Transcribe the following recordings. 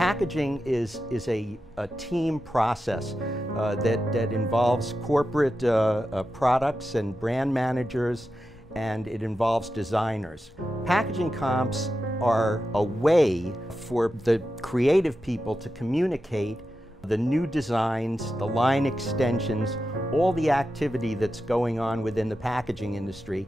packaging is, is a, a team process uh, that, that involves corporate uh, uh, products and brand managers, and it involves designers. Packaging comps are a way for the creative people to communicate the new designs, the line extensions, all the activity that's going on within the packaging industry,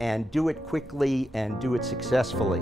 and do it quickly and do it successfully.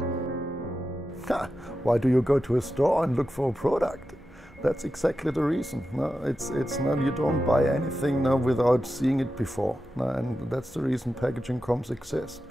Why do you go to a store and look for a product? That's exactly the reason. No, it's it's no, you don't buy anything now without seeing it before, no, and that's the reason packaging comps exist.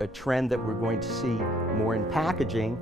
A trend that we're going to see more in packaging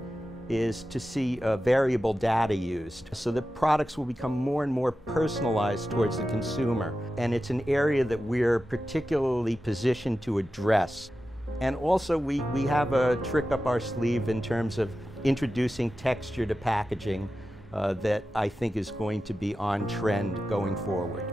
is to see uh, variable data used. So that products will become more and more personalized towards the consumer. And it's an area that we're particularly positioned to address. And also we, we have a trick up our sleeve in terms of introducing texture to packaging uh, that I think is going to be on trend going forward.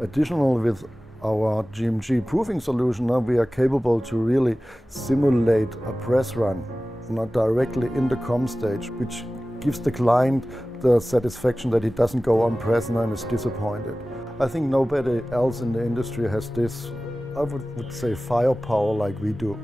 Additional with our GMG proofing solution, now we are capable to really simulate a press run, not directly in the comp stage, which gives the client the satisfaction that he doesn't go on press and is disappointed. I think nobody else in the industry has this, I would, would say, firepower like we do.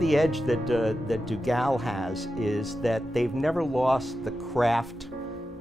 The edge that, uh, that Duggal has is that they've never lost the craft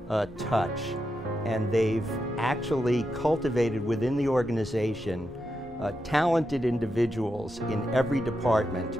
uh, touch and they've actually cultivated within the organization uh, talented individuals in every department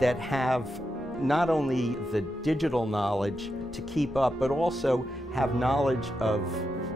that have not only the digital knowledge to keep up, but also have knowledge of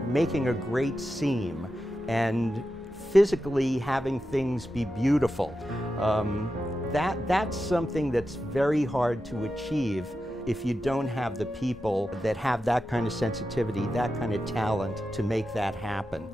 making a great seam and physically having things be beautiful. Um, that, that's something that's very hard to achieve if you don't have the people that have that kind of sensitivity, that kind of talent to make that happen.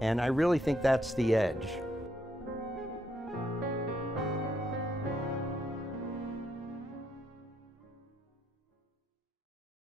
And I really think that's the edge.